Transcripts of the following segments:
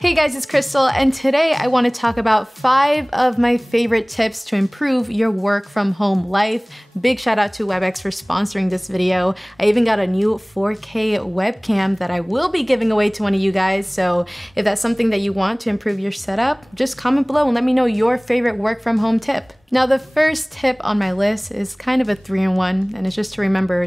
Hey guys, it's Krystal, and today I want to talk about five of my favorite tips to improve your work from home life. Big shout out to WebEx for sponsoring this video. I even got a new 4K webcam that I will be giving away to one of you guys. So if that's something that you want to improve your setup, just comment below and let me know your favorite work from home tip. Now the first tip on my list is kind of a three-in-one and it's just to remember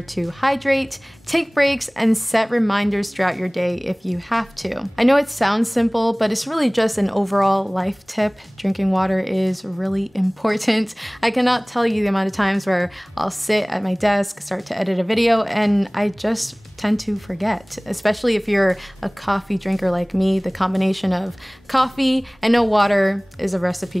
to hydrate, take breaks, and set reminders throughout your day if you have to. I know it sounds simple, but it's really just an overall life tip. Drinking water is really important. I cannot tell you the amount of times where I'll sit at my desk, start to edit a video, and I just tend to forget, especially if you're a coffee drinker like me. The combination of coffee and no water is a recipe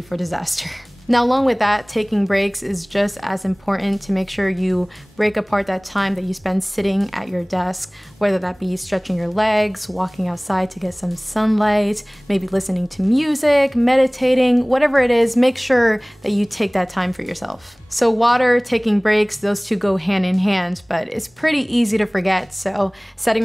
for disaster. Now, along with that, taking breaks is just as important to make sure you break apart that time that you spend sitting at your desk, whether that be stretching your legs, walking outside to get some sunlight, maybe listening to music, meditating, whatever it is, make sure that you take that time for yourself. So water, taking breaks, those two go hand in hand, but it's pretty easy to forget. So setting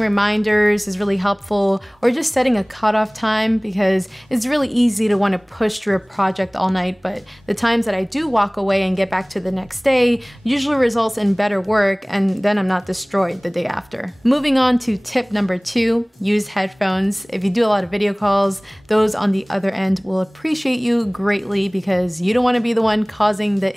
reminders is really helpful or just setting a cutoff time because it's really easy to want to push through a project all night, but the the times that I do walk away and get back to the next day usually results in better work and then I'm not destroyed the day after. Moving on to tip number two, use headphones. If you do a lot of video calls, those on the other end will appreciate you greatly because you don't want to be the one causing the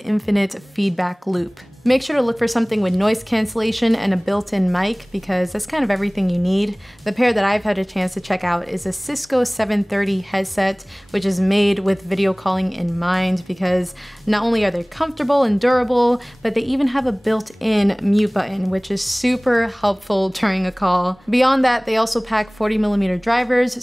infinite feedback loop. Make sure to look for something with noise cancellation and a built-in mic because that's kind of everything you need. The pair that I've had a chance to check out is a Cisco 730 headset, which is made with video calling in mind because not only are they comfortable and durable, but they even have a built-in mute button, which is super helpful during a call. Beyond that, they also pack 40 millimeter drivers,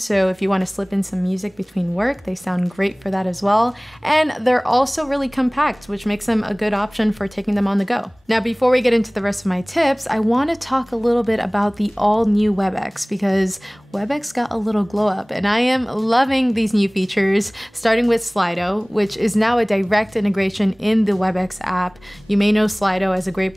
so if you want to slip in some music between work, they sound great for that as well. And they're also really compact, which makes them a good option for taking them on the go go. Now, before we get into the rest of my tips, I want to talk a little bit about the all new WebEx because WebEx got a little glow up and I am loving these new features, starting with Slido, which is now a direct integration in the WebEx app. You may know Slido as a great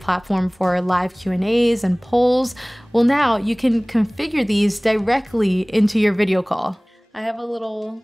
platform for live Q&As and polls. Well, now you can configure these directly into your video call. I have a little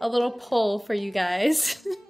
a little poll for you guys.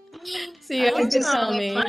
so you have to tell me.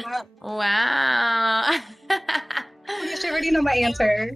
Wow. you should already know my answer.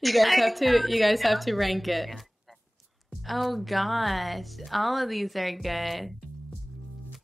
You guys have to you guys have to rank it. Oh gosh. All of these are good.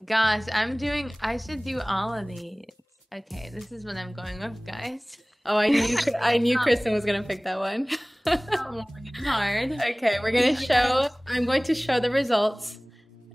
Gosh, I'm doing I should do all of these. Okay, this is what I'm going with, guys. Oh, I knew I knew oh. Kristen was gonna pick that one. oh, hard. Okay, we're gonna show. I'm going to show the results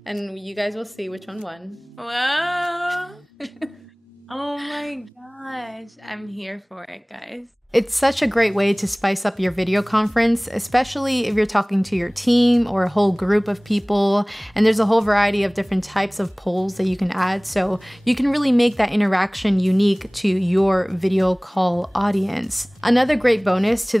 and you guys will see which one won. Wow. oh my gosh. I'm here for it, guys. It's such a great way to spice up your video conference, especially if you're talking to your team or a whole group of people. And there's a whole variety of different types of polls that you can add. So you can really make that interaction unique to your video call audience. Another great bonus to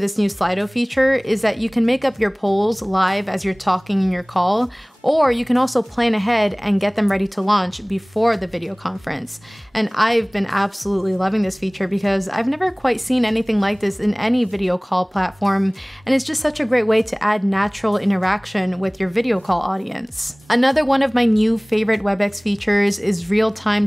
this new Slido feature is that you can make up your polls live as you're talking in your call, or you can also plan ahead and get them ready to launch before the video conference. And I've been absolutely loving this feature because I've never quite seen anything like this in any video call platform, and it's just such a great way to add natural interaction with your video call audience. Another one of my new favorite WebEx features is real-time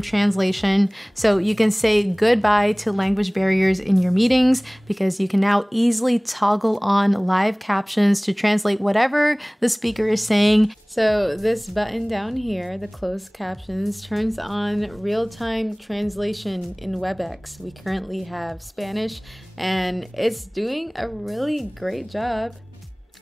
translation, so you can say goodbye to language barriers in your meetings because you can now easily toggle on live captions to translate whatever the speaker is saying. So this button down here, the closed captions, turns on real-time translation in WebEx. We currently have Spanish and it's doing a really great job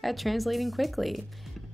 at translating quickly.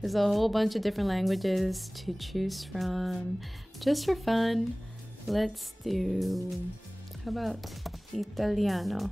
There's a whole bunch of different languages to choose from. Just for fun, let's do, how about Italiano?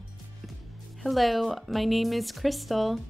Hello, my name is Krystal.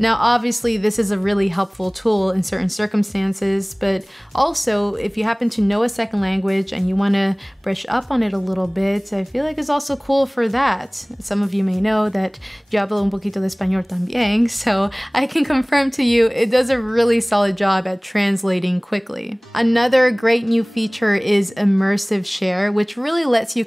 Now, obviously, this is a really helpful tool in certain circumstances, but also if you happen to know a second language and you want to brush up on it a little bit, I feel like it's also cool for that. Some of you may know that yo hablo un poquito de español también, so I can confirm to you it does a really solid job at translating quickly. Another great new feature is Immersive Share, which really lets you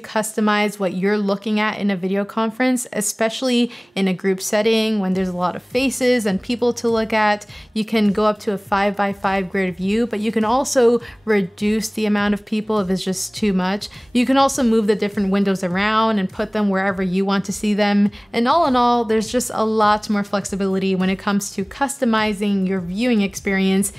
customize what you're looking at in a video conference, especially in a group setting when there's a lot of faces and people to look at. You can go up to a five by five grid view, but you can also reduce the amount of people if it's just too much. You can also move the different windows around and put them wherever you want to see them. And all in all, there's just a lot more flexibility when it comes to customizing your viewing experience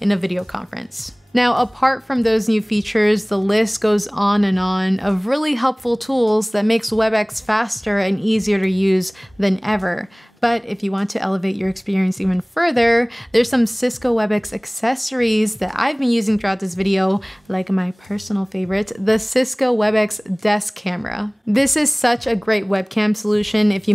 in a video conference. Now, apart from those new features, the list goes on and on of really helpful tools that makes WebEx faster and easier to use than ever. But if you want to elevate your experience even further, there's some Cisco WebEx accessories that I've been using throughout this video, like my personal favorite, the Cisco WebEx Desk Camera. This is such a great webcam solution if you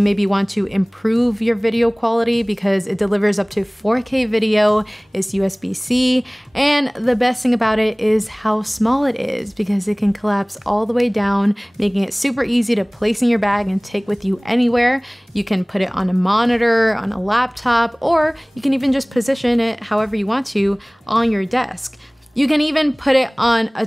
maybe want to improve your video quality because it delivers up to 4K video, it's USB-C, and the best thing about it is how small it is because it can collapse all the way down, making it super easy to place in your bag and take with you anywhere. You can put it on a monitor monitor, on a laptop, or you can even just position it however you want to on your desk. You can even put it on a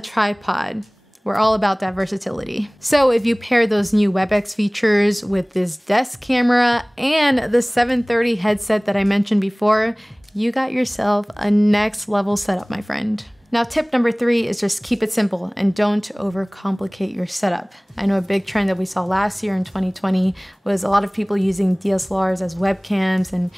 tripod. We're all about that versatility. So if you pair those new WebEx features with this desk camera and the 730 headset that I mentioned before, you got yourself a next level setup, my friend. Now tip number three is just keep it simple and don't overcomplicate your setup. I know a big trend that we saw last year in 2020 was a lot of people using DSLRs as webcams and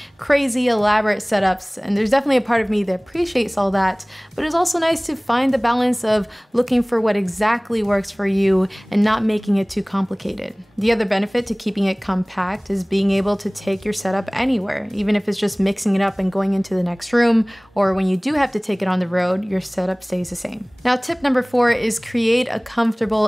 crazy elaborate setups. And there's definitely a part of me that appreciates all that, but it's also nice to find the balance of looking for what exactly works for you and not making it too complicated. The other benefit to keeping it compact is being able to take your setup anywhere, even if it's just mixing it up and going into the next room, or when you do have to take it on the road, your setup setup stays the same. Now tip number four is create a comfortable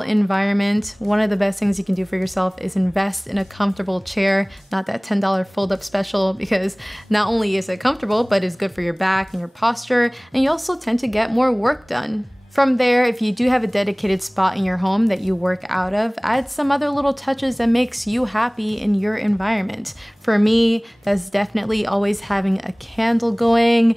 environment. One of the best things you can do for yourself is invest in a comfortable chair, not that $10 fold up special because not only is it comfortable, but it's good for your back and your posture, and you also tend to get more work done. From there, if you do have a dedicated spot in your home that you work out of, add some other little touches that makes you happy in your environment. For me, that's definitely always having a candle going,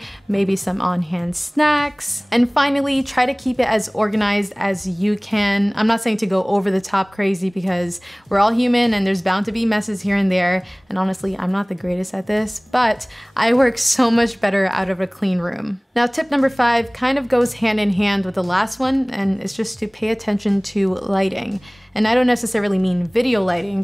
maybe some on-hand snacks. And finally, try to keep it as organized as you can. I'm not saying to go over the top crazy because we're all human and there's bound to be messes here and there. And honestly, I'm not the greatest at this, but I work so much better out of a clean room. Now, tip number five kind of goes hand in hand with the last one, and it's just to pay attention to lighting. And I don't necessarily mean video lighting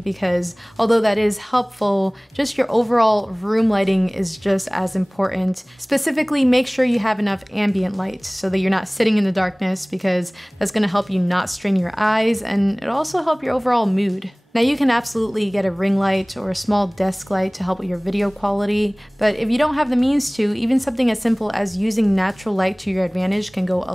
because although that is helpful, just your overall room lighting is just as important. Specifically, make sure you have enough ambient light so that you're not sitting in the darkness because that's gonna help you not strain your eyes and it'll also help your overall mood. Now you can absolutely get a ring light or a small desk light to help with your video quality, but if you don't have the means to, even something as simple as using natural light to your advantage can go a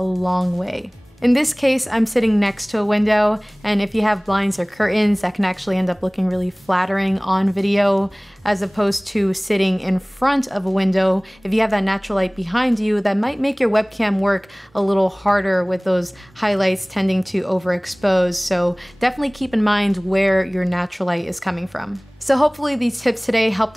long way. In this case, I'm sitting next to a window, and if you have blinds or curtains, that can actually end up looking really flattering on video, as opposed to sitting in front of a window. If you have that natural light behind you, that might make your webcam work a little harder with those highlights tending to overexpose. So definitely keep in mind where your natural light is coming from. So hopefully these tips today helped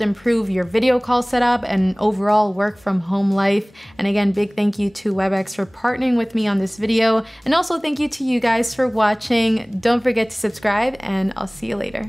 improve your video call setup and overall work from home life. And again, big thank you to WebEx for partnering with me on this video. And also thank you to you guys for watching. Don't forget to subscribe and I'll see you later.